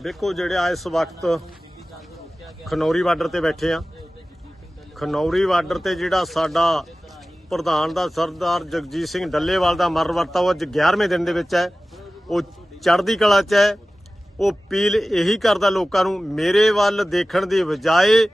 ਦੇਖੋ ਜਿਹੜੇ ਆ ਇਸ ਵਕਤ ਖਨੌਰੀ ਬਾਰਡਰ ਤੇ ਬੈਠੇ ਆ। ਖਨੌਰੀ ਬਾਰਡਰ ਤੇ ਜਿਹੜਾ ਸਾਡਾ ਪ੍ਰਧਾਨ ਦਾ ਸਰਦਾਰ ਜਗਜੀਤ ਸਿੰਘ ਡੱਲੇਵਾਲ ਦਾ ਮਰਨ ਵਰਤਾ ਉਹ ਅੱਜ 11ਵੇਂ ਦਿਨ ਦੇ ਵਿੱਚ ਹੈ। ਉਹ ਚੜ੍ਹਦੀ ਕਲਾ 'ਚ ਹੈ। ਉਹ ਅਪੀਲ ਇਹੀ ਕਰਦਾ ਲੋਕਾਂ ਨੂੰ, ਮੇਰੇ ਵੱਲ ਦੇਖਣ ਦੀ ਬਜਾਏ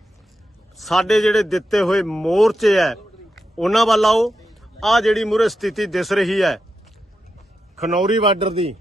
ਸਾਡੇ ਜਿਹੜੇ ਦਿੱਤੇ ਹੋਏ ਮੋਰਚੇ ਹੈ, ਉਹਨਾਂ ਵੱਲ ਆਓ। ਆ ਜਿਹੜੀ ਮੂਰੇ ਸਥਿਤੀ ਦਿਸ ਰਹੀ ਹੈ, ਖਨੌਰੀ ਬਾਰਡਰ ਦੀ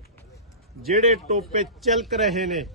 ਜਿਹੜੇ ਟੋਪੇ ਚਲਕ ਰਹੇ ਨੇ,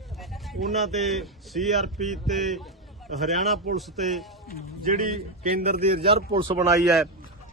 ਉਹਨਾਂ ਤੇ ਸੀਆਰਪੀ ਤੇ, ਹਰਿਆਣਾ ਪੁਲਿਸ ਤੇ ਜਿਹੜੀ ਕੇਂਦਰ ਦੀ ਰਿਜ਼ਰਵ ਪੁਲਿਸ ਬਣਾਈ ਹੈ,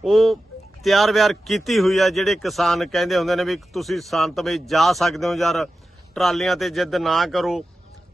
ਉਹ ਤਿਆਰ ਵਿਆਰ ਕੀਤੀ ਹੋਈ ਹੈ, ਜਿਹੜੇ ਕਿਸਾਨ ਕਹਿੰਦੇ ਹੁੰਦੇ ਨੇ ਵੀ ਤੁਸੀਂ ਸ਼ਾਂਤਮਈ ਜਾ ਸਕਦੇ ਹੋ ਯਾਰ, ਟਰਾਲੀਆਂ ਤੇ ਜਿੱਦ ਨਾ ਕਰੋ,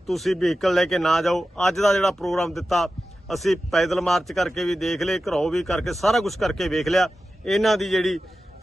ਤੁਸੀਂ ਵਹੀਕਲ ਲੈ ਕੇ ਨਾ ਜਾਓ। ਅੱਜ ਦਾ ਜਿਹੜਾ ਪ੍ਰੋਗਰਾਮ ਦਿੱਤਾ, ਅਸੀਂ ਪੈਦਲ ਮਾਰਚ ਕਰਕੇ ਵੀ ਦੇਖ ਲਏ, ਘਰੋਂ ਵੀ ਕਰਕੇ, ਸਾਰਾ ਕੁਝ ਕਰਕੇ ਵੇਖ ਲਿਆ। ਇਹਨਾਂ ਦੀ ਜਿਹੜੀ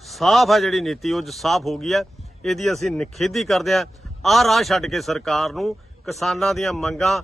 ਸਾਫ਼ ਹੈ, ਜਿਹੜੀ ਨੀਤੀ, ਉਹ ਸਾਫ਼ ਹੋ ਗਈ ਹੈ। ਇਹਦੀ ਅਸੀਂ ਨਿਖੇਧੀ ਕਰਦੇ ਹਾਂ। ਆਹ ਰਾਹ ਛੱਡ ਕੇ ਸਰਕਾਰ ਨੂੰ ਕਿਸਾਨਾਂ ਦੀਆਂ ਮੰਗਾਂ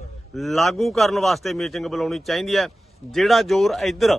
ਲਾਗੂ ਕਰਨ ਵਾਸਤੇ ਮੀਟਿੰਗ ਬੁਲਾਉਣੀ ਚਾਹੀਦੀ ਹੈ। ਜਿਹੜਾ ਜ਼ੋਰ ਇੱਧਰ,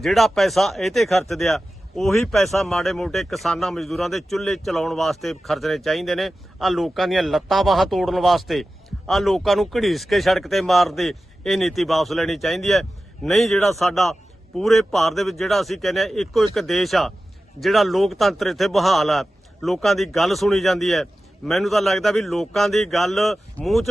ਜਿਹੜਾ ਪੈਸਾ ਇਹ ਤੇ ਖਰਚਦੇ ਆ, ਉਹੀ ਪੈਸਾ ਮਾੜੇ ਮੋਟੇ ਕਿਸਾਨਾਂ ਮਜ਼ਦੂਰਾਂ ਦੇ ਚੁੱਲ੍ਹੇ ਚਲਾਉਣ ਵਾਸਤੇ ਖਰਚਣੇ ਚਾਹੀਦੇ ਨੇ। ਆ ਲੋਕਾਂ ਦੀਆਂ ਲੱਤਾਂ ਬਾਹਾਂ ਤੋੜਨ ਵਾਸਤੇ ਆ ਲੋਕਾਂ ਨੂੰ ਘੜੀਸ ਕੇ ਸੜਕ ਤੇ ਮਾਰਦੇ ਇਹ ਨੀਤੀ ਵਾਪਸ ਲੈਣੀ ਚਾਹੀਦੀ ਹੈ। ਨਹੀਂ, ਜਿਹੜਾ ਸਾਡਾ ਪੂਰੇ ਭਾਰਤ ਦੇ ਵਿੱਚ ਜਿਹੜਾ ਅਸੀਂ ਕਹਿੰਦੇ ਆ ਇੱਕੋ ਇੱਕ ਦੇਸ਼ ਆ, ਜਿਹੜਾ ਲੋਕਤੰਤਰ ਇੱਥੇ ਬਹਾਲ ਆ ਲੋਕਾਂ ਦੀ ਗੱਲ ਸੁਣੀ ਜਾਂਦੀ ਹੈ। ਮੈਨੂੰ ਤਾਂ ਲੱਗਦਾ ਵੀ ਲੋਕਾਂ ਦੀ ਗੱਲ ਮੂੰਹ 'ਚ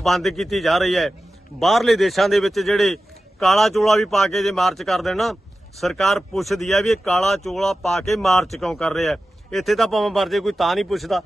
ਬੰਦ ਕੀਤੀ ਜਾ ਰਹੀ ਹੈ। ਬਾਹਰਲੇ ਦੇਸ਼ਾਂ ਦੇ ਵਿੱਚ ਜਿਹੜੇ ਕਾਲਾ ਚੋਲਾ ਵੀ ਪਾ ਕੇ ਜੇ ਮਾਰਚ ਕਰਦੇ ਨਾ, ਸਰਕਾਰ ਪੁੱਛਦੀ ਹੈ ਵੀ ਇਹ ਕਾਲਾ ਚੋਲਾ ਪਾ ਕੇ ਮਾਰਚ ਕਿਉਂ ਕਰ ਰਿਹਾ ਇੱਥੇ ਤਾਂ ਭਾਵੇਂ ਮਰ ਕੋਈ ਤਾਂ ਨਹੀਂ ਪੁੱਛਦਾ।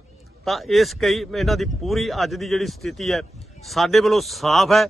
ਤਾਂ ਇਸ ਕਈ ਇਹਨਾਂ ਦੀ ਪੂਰੀ ਅੱਜ ਦੀ ਜਿਹੜੀ ਸਥਿਤੀ ਹੈ, ਸਾਡੇ ਵੱਲੋਂ ਸਾਫ਼ ਹੈ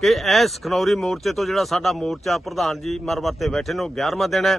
ਕਿ ਇਹ ਖਨੌਰੀ ਮੋਰਚੇ ਤੋਂ ਜਿਹੜਾ ਸਾਡਾ ਮੋਰਚਾ ਪ੍ਰਧਾਨ ਜੀ ਮਰਵਰ ਤੇ ਬੈਠੇ ਨੇ, ਉਹ 11ਵਾਂ ਦਿਨ ਹੈ।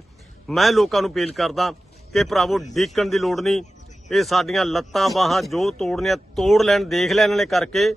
ਮੈਂ ਲੋਕਾਂ ਨੂੰ ਅਪੀਲ ਕਰਦਾ ਕਿ ਭਰਾਵੋ, ਡੀਕਣ ਦੀ ਲੋੜ ਨਹੀਂ। ਇਹ ਸਾਡੀਆਂ ਲੱਤਾਂ ਬਾਹਾਂ ਜੋ ਤੋੜਨੀਆਂ ਤੋੜ ਲੈਣ, ਦੇਖ ਲੈਣ ਇਹਨਾਂ ਨੇ ਕਰਕੇ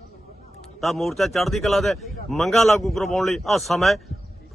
ਤਾਂ ਮੋਰਚਾ ਚੜ੍ਹਦੀ ਕਲਾ ਦੇ ਮੰਗਾ ਲਾਗੂ ਕਰਵਾਉਣ ਲਈ ਆ ਸਮਾਂ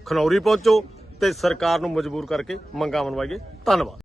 ਖਨੌਰੀ ਪਹੁੰਚੋ ਤੇ ਸਰਕਾਰ ਨੂੰ ਮਜਬੂਰ ਕਰਕੇ ਮੰਗਾ ਮਨਵਾਈਏ। ਧੰਨਵਾਦ।